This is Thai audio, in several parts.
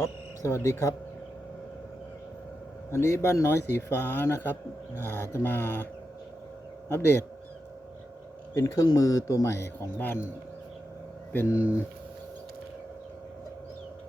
ครับสวัสดีครับ อันนี้บ้านน้อยสีฟ้านะครับจะมาอัปเดต เป็นเครื่องมือตัวใหม่ของบ้าน เป็น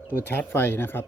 ตัวชาร์จไฟนะครับ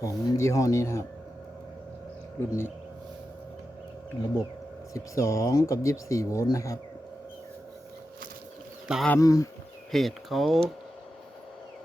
ของยี่ห้อนี้นะครับ รุ่นนี้ ระบบ 12 กับ 24 โวลต์นะครับ ตามเพจเขา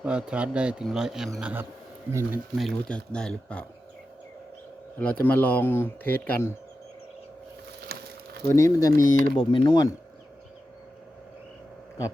ว่าชาร์จได้ถึง100แอมป์นะครับไม่ไม่ไม่รู้จะได้หรือเปล่า เราจะมาลองเทสกัน ตัวนี้มันจะมีระบบเมนวลกับ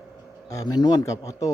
เมนวลกับออโต้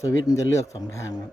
สวิตมันจะเลือกสองทางครับ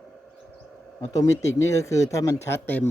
ออโตเมติกนี่ก็คือถ้ามันชาร์จเต็ม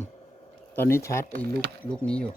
ตอนนี้ชาร์จไอ้ลูกลูกนี้อยู่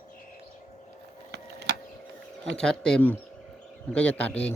ถ้าชาร์จเต็ม มันก็จะตัดเอง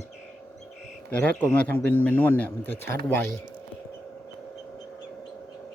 แต่ถ้ากดมาทางเป็นเมนวลเนี่ยมันจะชาร์จไว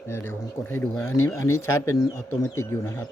เดี๋ยวเดี๋ยวผมกดให้ดูอันนี้อันนี้ชาร์จเป็นออโตเมติกอยู่นะครับ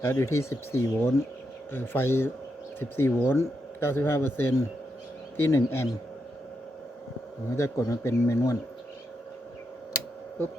ชาร์จอยู่ที่ 14 โวลต์ไฟ 14 โวลต์ 95เปอร์เซ็นที่ 1 แอมป์ผมก็จะกดมาเป็นเมนวลปุ๊บ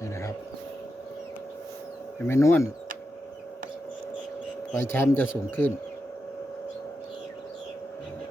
นี่นะครับ เป็นเมนวลไฟช้ำจะสูงขึ้น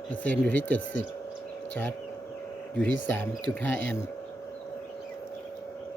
เปอร์เซ็นต์อยู่ที่ 70 ชาร์จ อยู่ที่ 3.5 แอมป์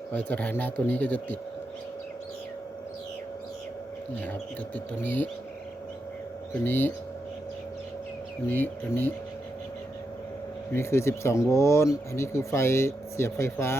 ไฟสถานะตัวนี้ก็จะติด นี่ครับ จะติดตัวนี้ ตัวนี้ ตัวนี้ ตัวนี้ นี่คือ 12 โวลต์ อันนี้คือไฟเสียบไฟฟ้า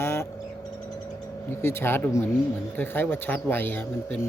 นี่คือชาร์จเหมือนเหมือนคล้ายๆว่าชาร์จไวครับมันเป็น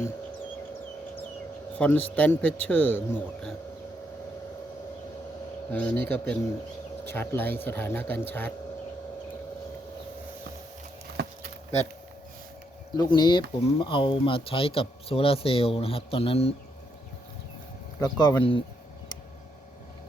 constant pressure mode นะครับ เออนี่ก็เป็นชาร์จไลท์สถานะการชาร์จ แบตลูกนี้ผมเอามาใช้กับโซลาเซลล์นะครับ ตอนนั้น แล้วก็มัน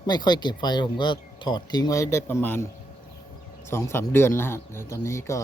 ไม่ค่อยเก็บไฟ ผมก็ถอดทิ้งไว้ได้ประมาณสองสามเดือนแล้วฮะเดี๋ยวตอนนี้ก็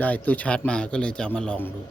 ได้ตู้ชาร์จมาก็เลยจะมาลองดู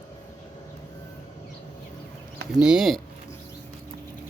ทีนี้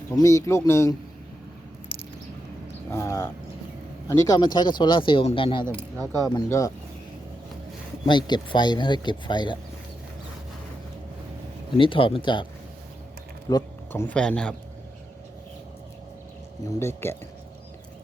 ผมมีอีกลูกหนึ่ง อันนี้ก็มันใช้กับโซลาเซลล์เหมือนกันนะแล้วก็มันก็ไม่เก็บไฟไม่ได้เก็บไฟแล้วอันนี้ถอดมาจากรถของแฟนนะครับ ยังได้แกะ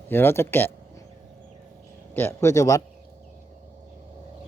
เดี๋ยวเราจะแกะ แกะเพื่อจะวัด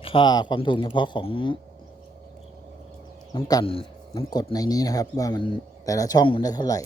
ค่าความถ่วงเฉพาะของน้ำกันน้ำกดในนี้นะครับ ว่ามันแต่ละช่องมันได้เท่าไหร่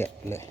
แกะเลย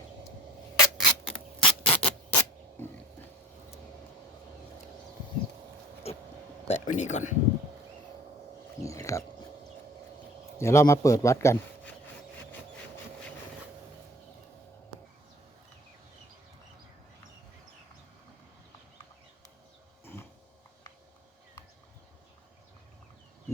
แปะไว้นี่ก่อน นี่นะครับ เดี๋ยวเรามาเปิดวัดกัน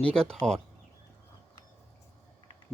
นี่ก็ถอด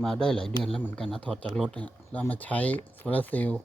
มาได้หลายเดือนแล้วเหมือนกันนะถอดจากรถเนี่ยเรามาใช้โซลาเซลล์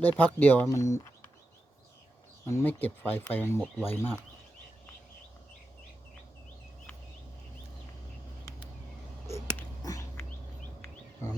ได้พักเดียวมัน มันไม่เก็บไฟไฟมันหมดไวมาก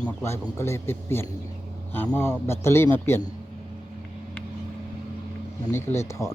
หมดไวผมก็เลยไปเปลี่ยน หาหม้อแบตเตอรี่มาเปลี่ยนวันนี้ก็เลยถอด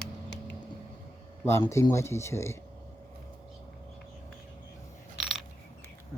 วางทิ้งไว้เฉยๆ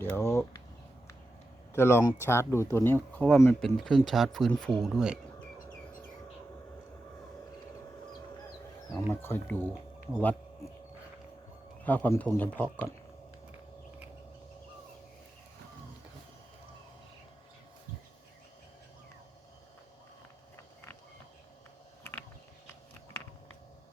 เดี๋ยว จะลองชาร์จดูตัวนี้เพราะว่ามันเป็นเครื่องชาร์จฟื้นฟูด้วย เอามาค่อยดูวัดค่าความทนเฉพาะก่อน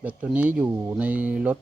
แบตตัวนี้อยู่ในรถ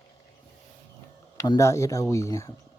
Honda SRV นะครับ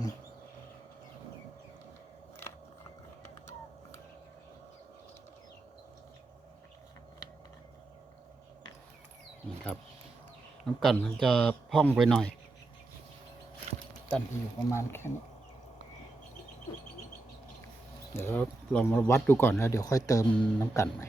นี่ครับน้ำกันมันจะพร่องไปหน่อย กันอยู่ประมาณแค่นี้ เดี๋ยวลองมาวัดดูก่อนแล้วเดี๋ยวค่อยเติมน้ำกันใหม่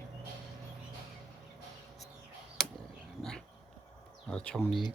นะเอาช่องนี้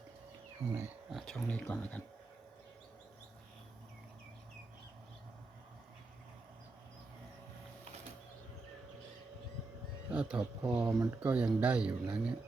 ช่องไหนอะช่องนี้ก่อนแล้วกัน ถอพอมันก็ยังได้อยู่นะเนี่ย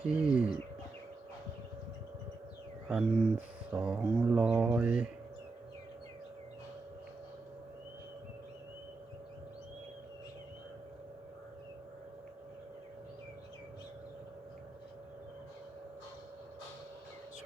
ที่พันสองร้อย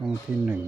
ช่องที่หนึ่ง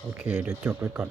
โอเค เดี๋ยวจดไว้ก่อน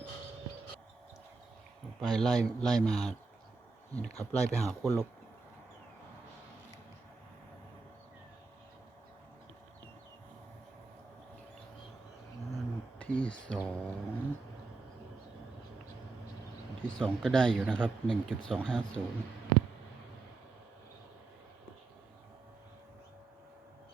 ไปไล่ไล่มานี่นะครับ ไล่ไปหาขั้วลบอันที่สองที่สองก็ได้อยู่นะครับหนึ่งจุดสองห้าศูนย์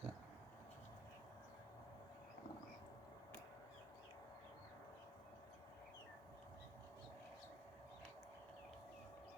สาม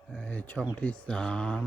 ไอ้ช่องที่สาม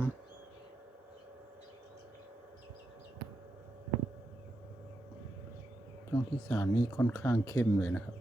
ช่องที่สามนี่ค่อนข้างเข้มเลยนะครับ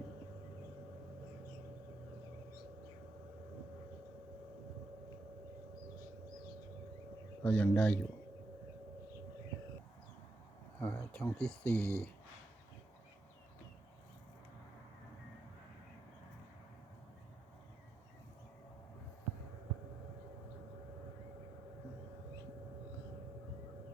ก็ยังได้อยู่ ช่องที่สี่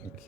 โอเค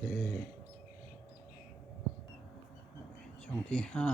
ช่องที่ห้า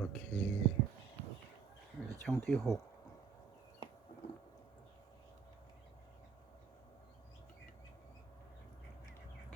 โอเค ช่องที่หก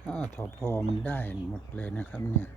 ค่าถอพอมันได้หมดเลยนะครับเนี่ย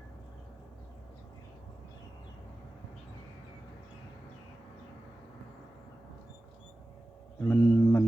มันมัน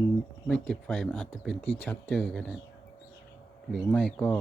ไม่เก็บไฟ มันอาจจะเป็นที่ชัดเจอก็ได้ หรือไม่ก็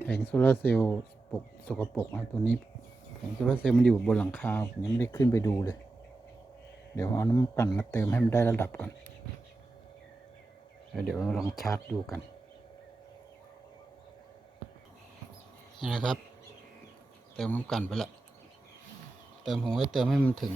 แผงโซลาร์เซลล์ปกสกปรกนะตัวนี้ ผงโซลาร์เซลล์มันอยู่บนหลังคาผมยังไม่ได้ขึ้นไปดูเลย เดี๋ยวเอาน้ำปั่นมาเติมให้มันได้ระดับก่อนแล้วเดี๋ยวลองชาร์จดูกันนี่นะครับ เติมน้ำกันไปละเติมผมไว้เติมให้มันถึง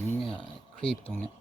ครีบตรงนี้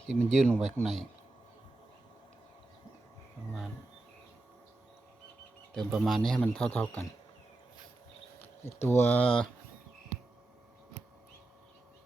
ที่มันยื่นลงไปข้างในประมาณเติมประมาณนี้ให้มันเท่า ๆกันตัว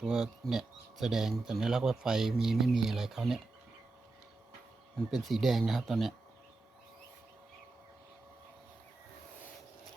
ตัวเนี่ยแสดงสัญลักษณ์ว่าไฟมีไม่มีอะไรเขาเนี่ย มันเป็นสีแดงนะครับตอนเนี้ย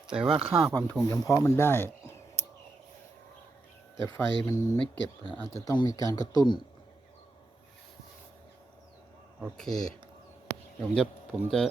แต่ว่าค่าความถ่วงเฉพาะมันได้ แต่ไฟมันไม่เก็บอะอาจจะต้องมีการกระตุ้น โอเคเดี๋ยวผมจะผมจะ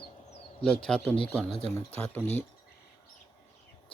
เลิกชาร์จตัวนี้ก่อนแล้วจะมาชาร์จตัวนี้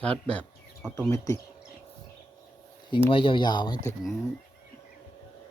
ชาร์จแบบออโตเมติก ทิ้งไว้ยาวๆให้ถึง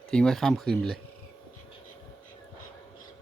ทิ้งไว้ข้ามคืนเลย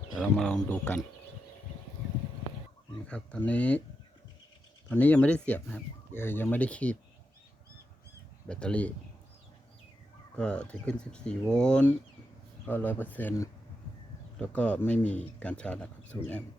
เดี๋ยวเรามาลองดูกันนี่ครับตอนนี้ ตอนนี้ยังไม่ได้เสียบนะครับเออยังไม่ได้คีบ แบตเตอรี่ ก็จะขึ้น 14 โวลต์ก็ร้อยเปอร์เซ็นต์แล้วก็ไม่มีการชาร์จนะครับ0แอมป์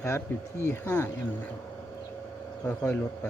ชาร์จอยู่ที่ 5 แอมป์ครับ ค่อยๆ ลดไป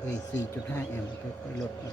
เอ้ย4.5 แอมป์ค่อยๆ ลดไป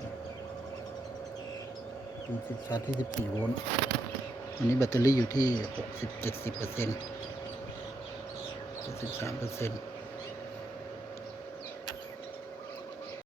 ดูสิชาร์จที่ 14 โวลต์อันนี้แบตเตอรี่อยู่ที่ 60-70% 73%